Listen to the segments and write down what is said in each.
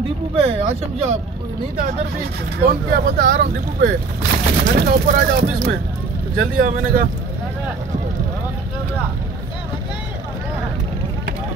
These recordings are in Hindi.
हूँ डिपू पे, आशम शाह नहीं था इधर भी? फ़ोन किया पता? आ रहा हूँ दीपू पे। मैंने कहा, ऊपर आ जाओ ऑफ़िस में। तो जल्दी आओ, मैंने कहा।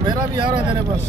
मेरा भी आ रहा है तेरे पास।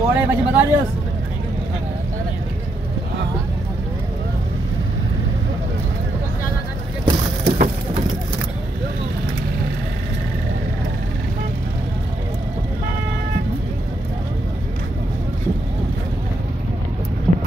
बोले बता दियो